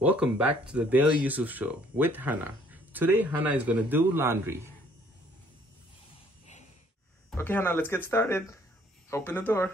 Welcome back to the Daily Yusuf Show with Hana. Today, Hana is gonna do laundry. Okay, Hana, let's get started. Open the door.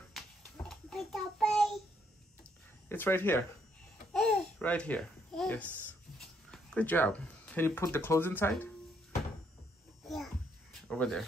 It's right here. Eh. Right here. Eh. Yes. Good job. Can you put the clothes inside? Yeah. Over there.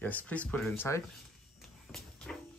Yes, please put it inside.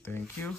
Thank you.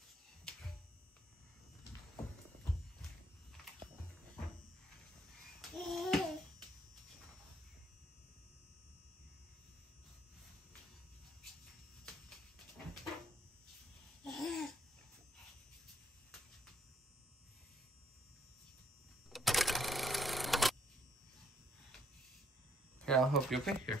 Here, I'll help you, okay? Here.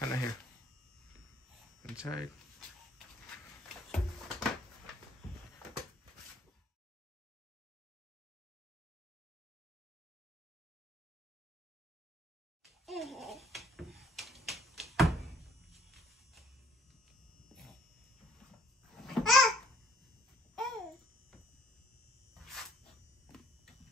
Hana, here. Inside.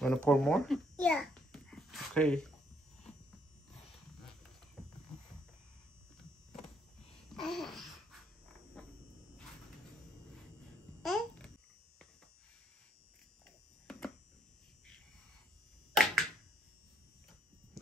Want to pour more? Yeah. Okay.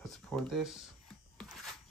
Let's pour this.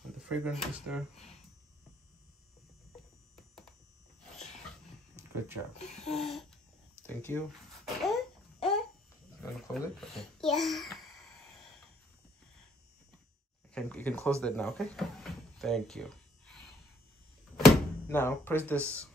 And the fragrance is there. Good job. Thank you. Want to close it? Okay. Yeah. You can, you can close that now, okay? Thank you. Now, press this.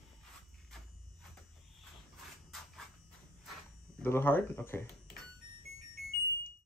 Little hard? Okay.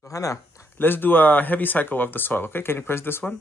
So, Hana, let's do a heavy cycle of the soil, okay? Can you press this one?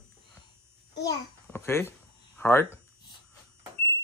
Yeah. Okay. Hard.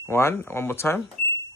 One. One more time.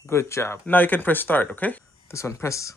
Good job. Now you can press start, okay? This one, press.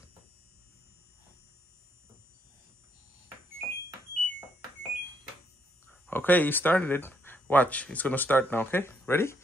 Okay, you started it. Watch, it's gonna start now, okay? Ready?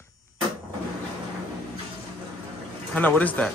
Hana, what is that?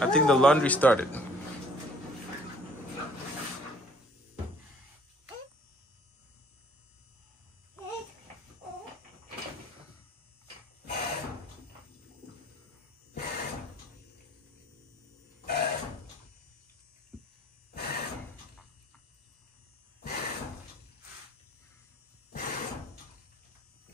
I think the laundry started.